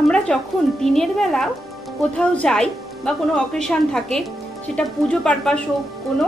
আমরা যখন দিনের বেলা কোথাও যাই বা কোনো অকেশান থাকে, সেটা পুজো পারপাস হোক, কোনো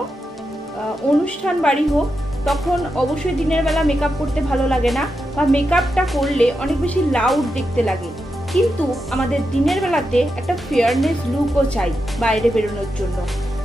অনুষ্ঠান বাড়ি হোক, তখন অবশ্যই দিনের বেলা মেকআপ করতে ভালো লাগে না বা মেকআপটা করলে অনেক বেশি লাউড দেখতে লাগে। কিন্তু আমাদের দিনের বেলাতে একটা ফেয়ারনেস লুকও চাই বাইরে বেরোনোর জন্য।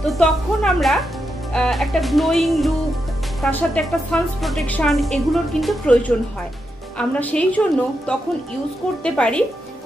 তো তখন আমরা একটা গ্লোয়িং লুক তার সাথে একটা সানস প্রোটেকশান এগুলোর কিন্তু প্রয়োজন হয়। আমরা সেই জন্য তখন ইউজ করতে পারি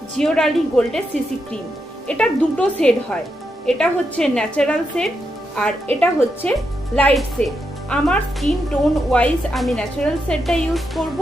জিওরালি গোল্ডের সিসি ক্রিম। এটা দুটো শেড হয়। এটা হচ্ছে ন্যাচারাল শেড আর এটা হচ্ছে লাইট শেড আমার স্কিন টোন ওয়াইজ আমি ন্যাচারাল শেডটা ইউজ করব।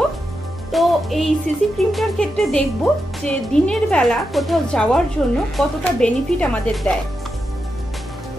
তো এই সিসি ক্রিমটার ক্ষেত্রে দেখব যে দিনের বেলা কোথাও যাওয়ার জন্য কতটা বেনিফিট আমাদের দেয়।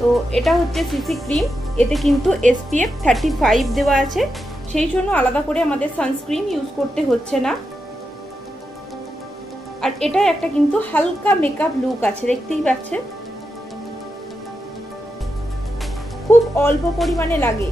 তো এটা হচ্ছে সিসি ক্রিম। এতে কিন্তু এসপিএফ থার্টি ফাইভ দেওয়া আছে। সেই জন্য আলাদা করে আমাদের সানস্ক্রিন ইউজ করতে হচ্ছে না। আর এটা একটা কিন্তু হালকা মেকআপ লুক আছে, দেখতেই পাচ্ছেন? খুব অল্প পরিমাণে লাগে।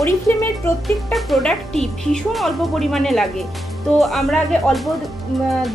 ওরিফ্লেমের প্রত্যেকটা প্রোডাক্টই ভীষণ অল্প পরিমাণে লাগে। তো আমরা আগে অল্প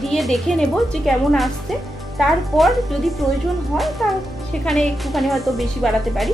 দিয়ে দেখে নেব যে কেমন আসছে। তারপর যদি প্রয়োজন হয় তা সেখানে একটুখানি হয়তো বেশি বাড়াতে পারি।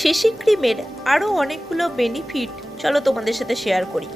শিশি ক্রিমের আরও অনেকগুলো বেনিফিট চলো তোমাদের সাথে শেয়ার করি।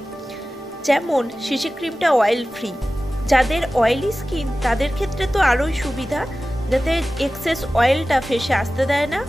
যেমন শিশি ক্রিমটা অয়েল ফ্রি যাদের অয়েলি স্কিন তাদের ক্ষেত্রে তো আরোই সুবিধা, যাতে এক্সেস অয়েলটা ফেসে আসতে দেয় না,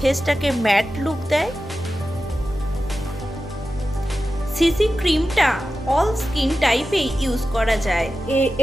ফেসটাকে ম্যাট লুক দেয়। সিসি ক্রিমটা অল স্কিন টাইপেই ইউজ করা যায়।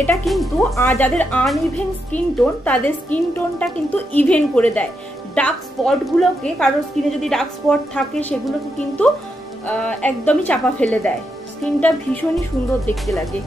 এটা কিন্তু যাদের আনইভেন স্কিন টোন তাদের স্কিন টোনটা কিন্তু ইভেন করে দেয়। ডার্ক স্পটগুলোকে কারোর স্কিনে যদি ডার্ক স্পট থাকে, সেগুলোকে কিন্তু একদমই চাপা ফেলে দেয়। স্কিনটা ভীষণই সুন্দর দেখতে লাগে।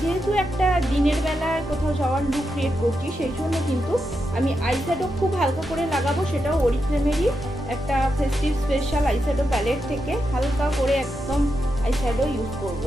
যেহেতু একটা দিনের বেলা কোথাও যাওয়ার লুক ক্রিয়েট করছি, সেই জন্য কিন্তু আমি আইশ্যাডো খুব হালকা করে লাগাবো, সেটাও ওরিফ্লেমেরই একটা ফেস্টিভ স্পেশাল আইশ্যাডো প্যালেট থেকে হালকা করে একদম আইশ্যাডো ইউজ করব।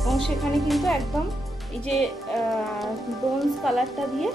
এবং সেখানে কিন্তু একদম এই যে ব্রোঞ্জ কালারটা দিয়ে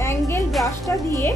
অ্যাঙ্গেল ব্রাশটা দিয়ে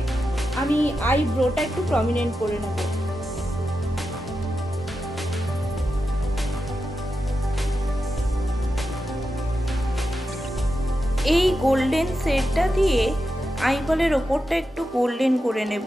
আমি আইব্রোটা একটু প্রমিনেন্ট করে নেব। এই গোল্ডেন সেটটা দিয়ে আইবলের ওপরটা একটু গোল্ডেন করে নেব।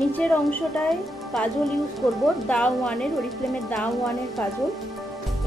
নিচের অংশটায় কাজল ইউজ করব, দা ওয়ানের ওরিফ্লেমের দা ওয়ানের কাজল।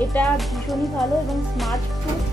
এটা ভীষণই ভালো এবং স্মার্ট প্রুফ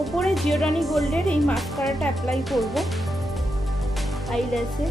ওপরে জিওরানি গোল্ডের এই মাস্কারাটা অ্যাপ্লাই করব। আইল্যাসে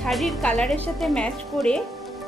শাড়ির কালারের সাথে ম্যাচ করে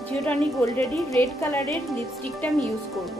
জিওরানি গোল্ডেরই রেড কালারের লিপস্টিকটা আমি ইউজ করব।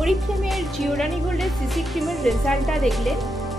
ওরিফ্লেমের জিওরানি গোল্ডের সিসি ক্রিমের রেজাল্টটা দেখলে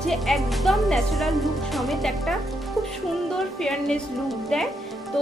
যে একদম ন্যাচারাল লুক সমেত একটা খুব সুন্দর ফেয়ারনেস লুক দেয়। তো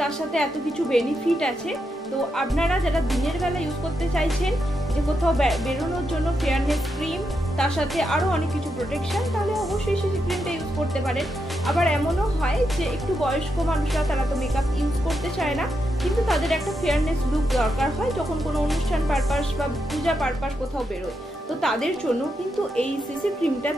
তার সাথে এত কিছু বেনিফিট আছে। তো আপনারা যারা দিনের বেলা ইউজ করতে চাইছেন যে কোথাও বেরোনোর জন্য ফেয়ারনেস ক্রিম তার সাথে আরও অনেক কিছু প্রোটেকশন তাহলে অবশ্যই সিসি ক্রিমটা ইউজ করতে পারেন। আবার এমনও হয় যে একটু বয়স্ক মানুষরা, তারা তো মেকআপ ইউজ করতে চায় না। কিন্তু তাদের একটা ফেয়ারনেস লুক দরকার হয় যখন কোনো অনুষ্ঠান পারপাস বা পূজা পারপাস কোথাও বেরোয়। তো তাদের জন্য কিন্তু এই সিসি ক্রিমটা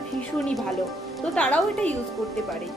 ভীষণই ভালো। তো তারাও এটা ইউজ করতে পারে।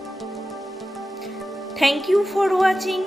থ্যাংক ইউ ফর ওয়াচিং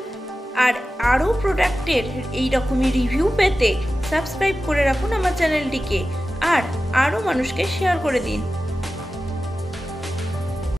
আর আরও প্রোডাক্টের এই রকমই রিভিউ পেতে সাবস্ক্রাইব করে রাখুন আমার চ্যানেলটিকে আর আরও মানুষকে শেয়ার করে দিন।